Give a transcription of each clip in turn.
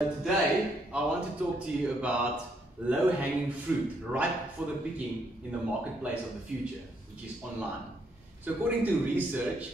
Today, I want to talk to you about low-hanging fruit, ripe for the picking in the marketplace of the future, which is online. So according to research,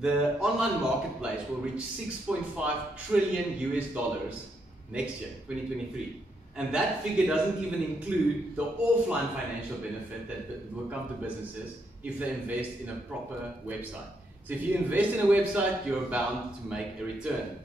the online marketplace will reach 6.5 trillion US dollars next year, 2023. And that figure doesn't even include the offline financial benefit that will come to businesses if they invest in a proper website. So if you invest in a website, you're bound to make a return.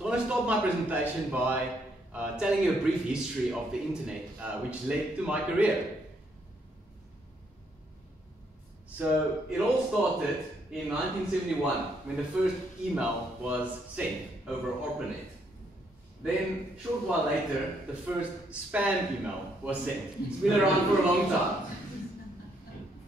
So I want to start my presentation by uh, telling you a brief history of the internet, uh, which led to my career. So it all started in 1971 when the first email was sent over ARPANET. Then, a short while later, the first spam email was sent. It's been around for a long time.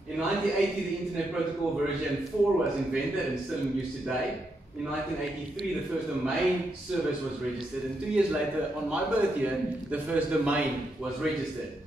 In 1980, the Internet Protocol version 4 was invented and still in use today in 1983, the first domain service was registered, and two years later, on my birth year, the first domain was registered.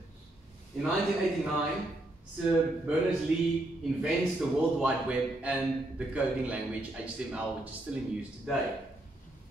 In 1989, Sir Berners-Lee invents the World Wide Web and the coding language HTML, which is still in use today.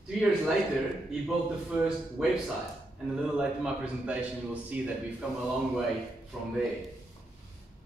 Two years later, he built the first website, and a little later in my presentation, you will see that we've come a long way from there.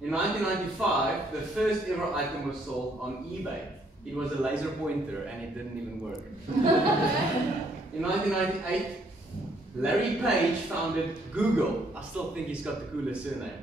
In 1995, the first ever item was sold on eBay. It was a laser pointer and it didn't even work. In 1998, Larry Page founded Google. I still think he's got the coolest surname.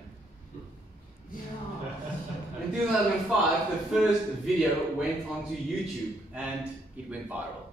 Yeah. In 2005, the first video went onto YouTube and it went viral.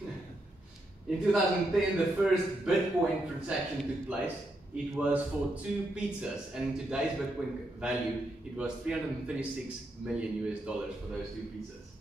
In 2010, the first Bitcoin transaction took place. It was for two pizzas, and in today's Bitcoin value, it was 336 million US dollars for those two pizzas.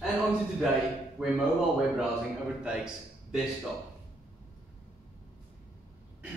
And on to today, where mobile web browsing overtakes desktop.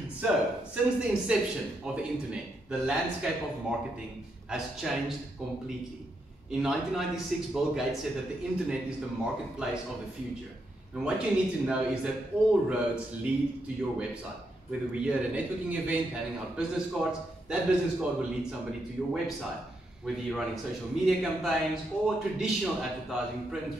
so, since the inception of the internet, the landscape of marketing has changed completely. In 1996, Bill Gates said that the internet is the marketplace of the future. And what you need to know is that all roads lead to your website. Whether we're at a networking event, handing out business cards, that business card will lead somebody to your website whether you're running social media campaigns or traditional advertising, print,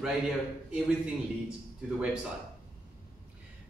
radio, everything leads to the website.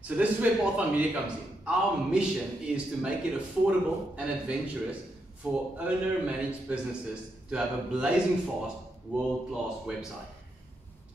So this is where Pathfind Media comes in. Our mission is to make it affordable and adventurous for owner-managed businesses to have a blazing fast, world-class website.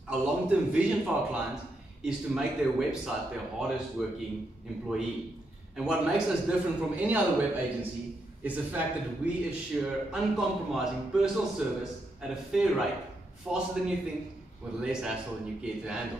Our long-term vision for our clients is to make their website their hardest working employee. And what makes us different from any other web agency is the fact that we assure uncompromising personal service at a fair rate, faster than you think, with less hassle than you care to handle.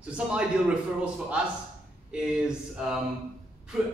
So some ideal referrals for us is um,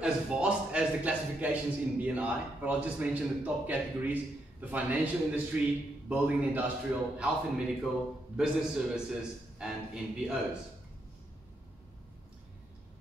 as vast as the classifications in BNI, but I'll just mention the top categories, the financial industry, building industrial, health and medical, business services, and NPOs.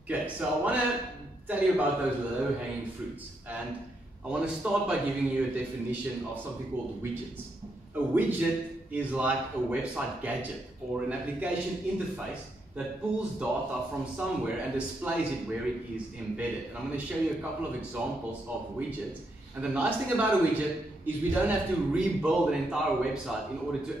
Okay, so I want to tell you about those low-hanging fruits. And I want to start by giving you a definition of something called widgets. A widget is like a website gadget or an application interface that pulls data from somewhere and displays it where it is embedded. And I'm going to show you a couple of examples of widgets. And the nice thing about a widget is we don't have to rebuild an entire website in order to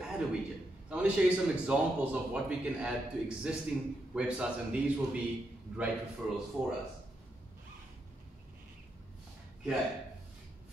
add a widget. So I'm going to show you some examples of what we can add to existing websites and these will be great referrals for us. Okay,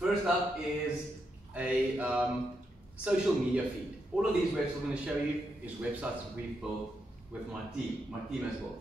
first up is a um, social media feed. All of these websites I'm going to show you is websites we've built with my team, my team as well.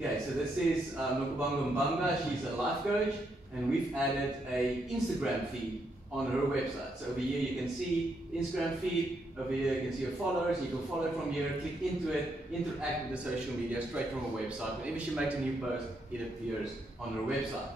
Okay, so this is um, Nokubanga Mbanga, she's a life coach, and we've added a Instagram feed on her website. So over here you can see Instagram feed, over here you can see her followers, you can follow from here, click into it, interact with the social media straight from her website. Whenever she makes a new post, it appears on her website.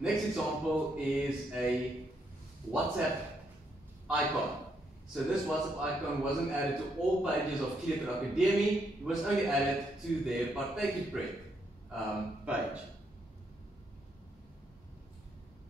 Next example is a WhatsApp icon. So this WhatsApp icon wasn't added to all pages of Kleuter Akademie, it was only added to their Partijgepret um, page.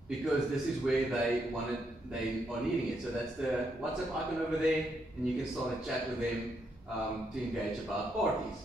Because this is where they wanted, they are needing it. So that's the WhatsApp icon over there, and you can start a chat with them um, to engage about parties.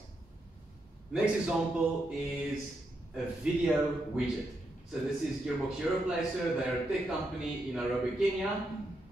Next example is a video widget. So this is Gearbox Europlacer. They're a tech company in Nairobi, Kenya.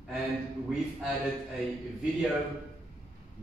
And we've added a video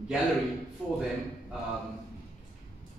gallery for them um,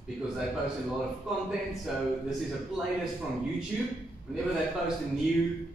because they post a lot of content. So this is a playlist from YouTube. Whenever they post a new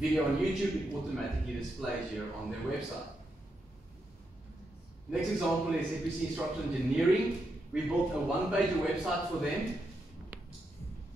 video on YouTube, it automatically displays here on their website. Next example is FBC Structural Engineering. We built a one-page website for them,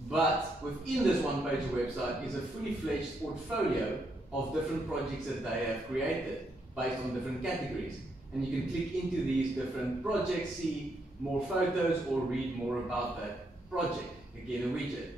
but within this one-page website is a fully fledged portfolio of different projects that they have created based on different categories. And you can click into these different projects, see more photos, or read more about that project. Again, a widget.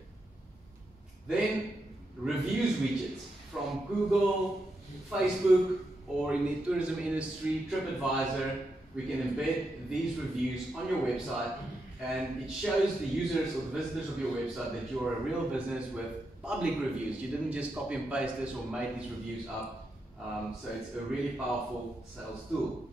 Then reviews widgets from Google, Facebook, or in the tourism industry, TripAdvisor, we can embed these reviews on your website and it shows the users or the visitors of your website that you're a real business with public reviews. You didn't just copy and paste this or made these reviews up. Um, so it's a really powerful sales tool.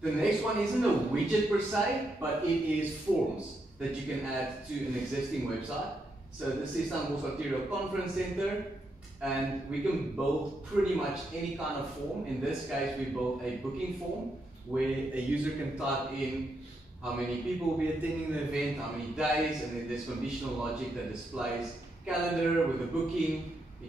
The next one isn't a widget per se, but it is forms that you can add to an existing website. So this is Stellenbosch Arterial Conference Center, and we can build pretty much any kind of form. In this case, we built a booking form where a user can type in how many people will be attending the event, how many days, and then there's conditional logic that displays calendar with a booking. You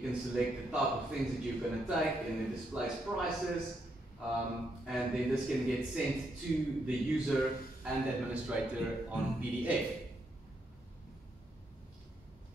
can select the type of things that you're going to take, and then displays prices. Um, and then this can get sent to the user and the administrator on PDF.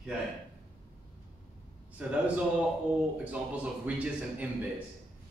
Okay. So those are all examples of widgets and embeds.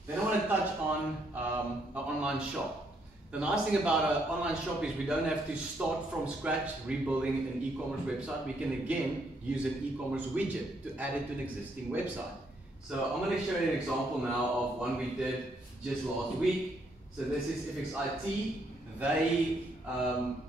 Then I want to touch on um, an online shop. The nice thing about an online shop is we don't have to start from scratch rebuilding an e-commerce website. We can again use an e-commerce widget to add it to an existing website. So I'm going to show you an example now of one we did just last week. So this is FXIT. They um,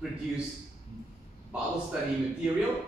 produce Bible study material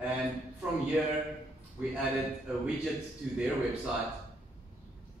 and from here we added a widget to their website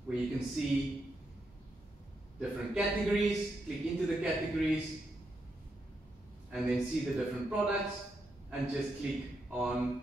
where you can see different categories, click into the categories, and then see the different products, and just click on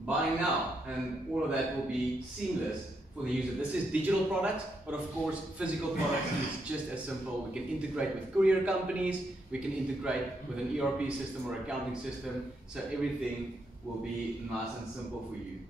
buying now, and all of that will be seamless for the user. This is digital products, but of course, physical products is just as simple. We can integrate with courier companies, we can integrate with an ERP system or accounting system, so everything will be nice and simple for you.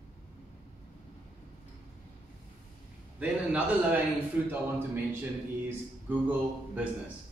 Then another low-hanging fruit I want to mention is Google Business.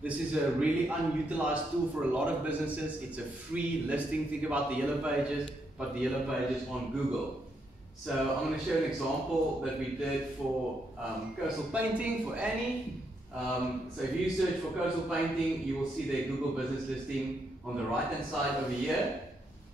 This is a really unutilized tool for a lot of businesses. It's a free listing. Think about the yellow pages, but the yellow pages on Google. So I'm going to show an example that we did for um, coastal painting for Annie. Um, so if you search for coastal painting, you will see the Google business listing on the right hand side over here.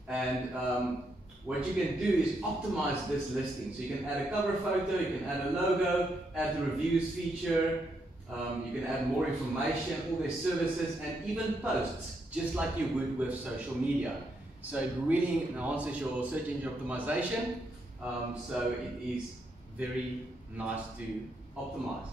And um, what you can do is optimize this listing. So you can add a cover photo, you can add a logo, add the reviews feature, um, you can add more information, all their services, and even posts, just like you would with social media. So it really enhances your search engine optimization. Um, so it is very nice to optimize.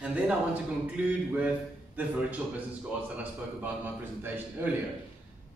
And then I want to conclude with the virtual business cards that I spoke about in my presentation earlier.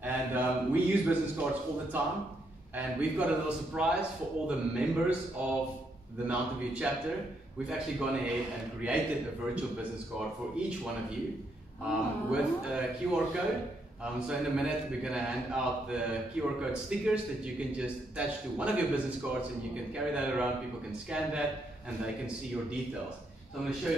And um, we use business cards all the time. And we've got a little surprise for all the members of the Mountain View chapter. We've actually gone ahead and created a virtual business card for each one of you um, with a QR code. Um, so in a minute, we're going to hand out the QR code stickers that you can just attach to one of your business cards and you can carry that around. People can scan that and they can see your details. So I'm going to show you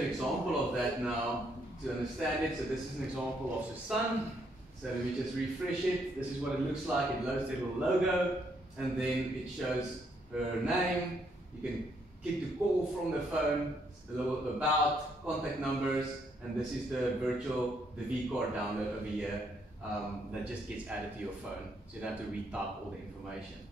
an example of that now to understand it. So this is an example of the sun. So let me just refresh it. This is what it looks like. It loads the little logo and then it shows her name. You can click to call from the phone, the little about, contact numbers, and this is the virtual, the V-card download over here um, that just gets added to your phone. So you don't have to retype all the information.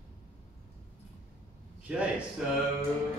Okay, so...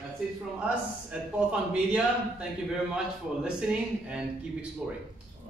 That's it from us at Pathfind Media. Thank you very much for listening and keep exploring.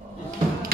啊。